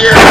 here.